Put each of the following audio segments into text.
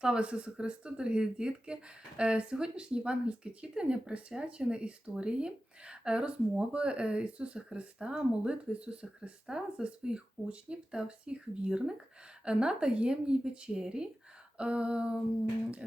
Слава Ісусу Христу, дорогі дітки! Е, Сьогоднішнє євангельське читання присвячене історії е, розмови е, Ісуса Христа, молитви Ісуса Христа за своїх учнів та всіх вірних на таємній вечері,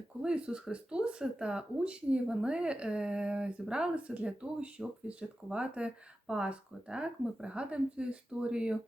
коли Ісус Христос та учні вони е, зібралися для того, щоб відсвяткувати Пасху. Так, ми пригадуємо цю історію е,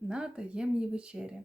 на таємній вечері.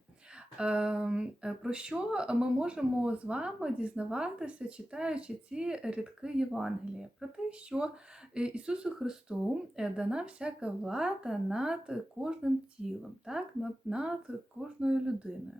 Ем, е, Про що ми можемо з вами дізнаватися, читаючи ці рядки Євангелія? Про те, що Ісусу Христу дана всяка влада над кожним тілом, так? над кожною людиною.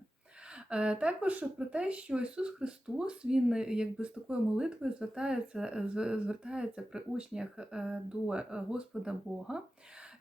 Е, Також про те, що Ісус Христос, Він е, якби з такою молитвою звертається, е, звертається при учнях до Господа Бога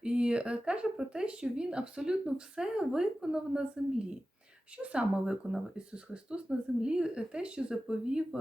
і каже про те, що Він абсолютно все виконав на землі. Що саме виконав Ісус Христос на землі? Те, що заповів,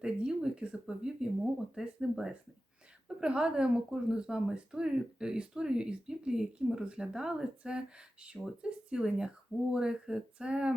те діло, яке заповів йому Отець Небесний. Пригадуємо кожну з вами історію, історію із Біблії, які ми розглядали. Це що? Це зцілення хворих, це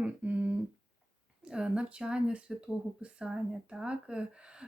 е, навчання святого Писання, так?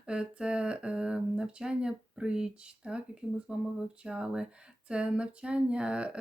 е, це е, навчання притч, так, які ми з вами вивчали, це навчання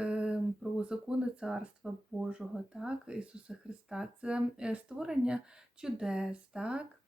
про закони Царства Божого, так, Ісуса Христа, це створення чудес, так.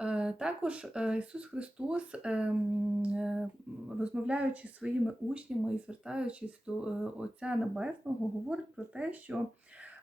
Е, Також е, Ісус Христос, ем, е, розмовляючи зі своїми учнями і звертаючись до Отця Небесного, говорить про те, що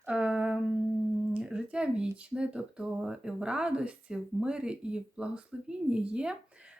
ем, життя вічне, тобто в радості, в мирі і в благословінні є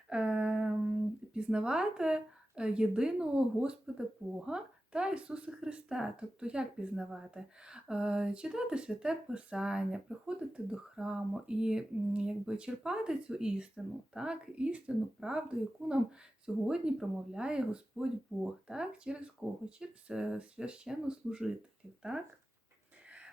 ем, пізнавати єдиного Господа Бога та Ісуса Христа. Тобто, як пізнавати? Е, Читати святе Писання, приходити до храму і якби черпати цю істину, так, істину, правду, яку нам сьогодні промовляє Господь Бог, так, через кого? Через е, священнослужителів, так.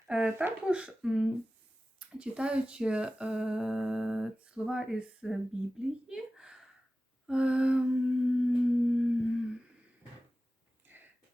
Е, Також читаючи слова із Біблії,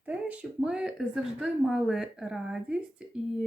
те, щоб ми завжди мали радість, і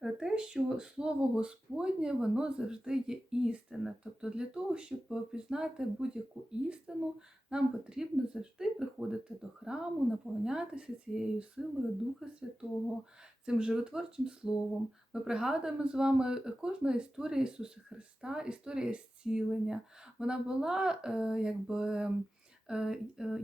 е, те, що Слово Господнє, воно завжди є істина. Тобто для того, щоб пізнати будь-яку істину, нам потрібно завжди приходити до храму, наповнятися цією силою Духа Святого, цим животворчим словом. Ми пригадуємо з вами кожну історію Ісуса Христа, історія зцілення. Вона була е, якби е, е,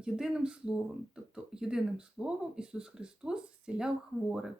єдиним словом, тобто єдиним словом Ісус Христос зціляв хворих.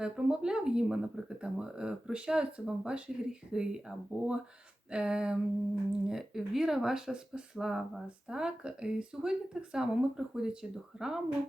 Е, Промовляв їм, наприклад, там е, прощаються вам ваші гріхи, або ем, віра ваша спасла вас. Так? І сьогодні так само ми, приходячи до храму,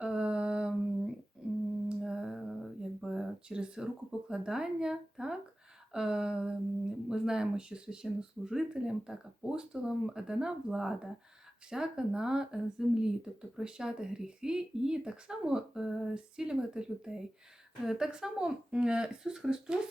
ем, е, якби через рукопокладання, так? ем, Ми знаємо, що священнослужителям, так, апостолам дана влада всяка на е, землі, тобто прощати гріхи і так само е, зцілювати людей. Е, Так само Ісус Христос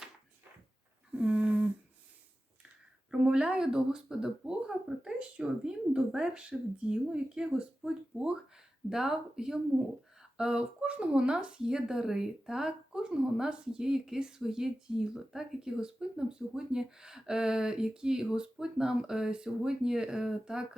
промовляє до Господа Бога про те, що Він довершив діло, яке Господь Бог дав йому. Е, В кожного у нас є дари, так? в кожного у нас є якесь своє діло, так? які Господь нам сьогодні, е, які Господь нам е, сьогодні так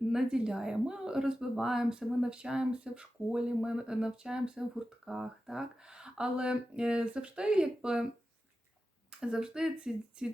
наділяє. Ми розвиваємося, ми навчаємося в школі, ми навчаємося в гуртках, так? але завжди, якби завжди ці, ці,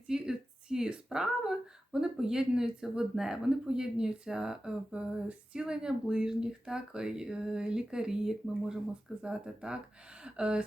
ці справи вони поєднуються в одне. Вони поєднуються е, в зцілення ближніх, так, е, е, лікарі, як ми можемо сказати, так,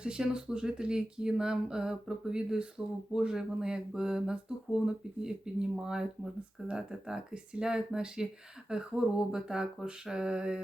священнослужителі, які нам проповідують Слово Боже, вони якби нас духовно піднімають, можна сказати, так, і зціляють наші хвороби також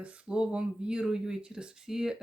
словом, вірою і через всі.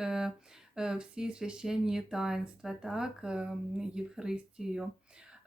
Всі священні таїнства, так, ем, Євхаристію.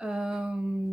Ем,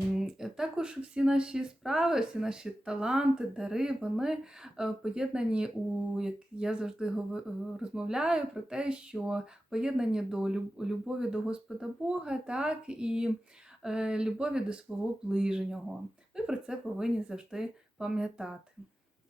Також всі наші справи, всі наші таланти, дари, вони е, поєднані у, як я завжди гово- розмовляю про те, що поєднані до люб- любові до Господа Бога, так, і е, любові до свого ближнього. Ми про це повинні завжди пам'ятати.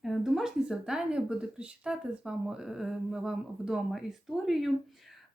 Е, Домашнє завдання буде прочитати з вами е, вам вдома історію.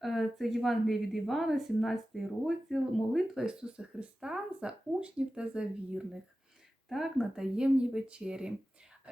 Е, Це Євангеліє від Івана, 17 розділ, молитва Ісуса Христа за учнів та за вірних. так, на таємній вечері.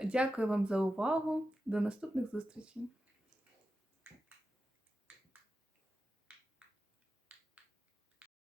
Дякую вам за увагу. До наступних зустрічей!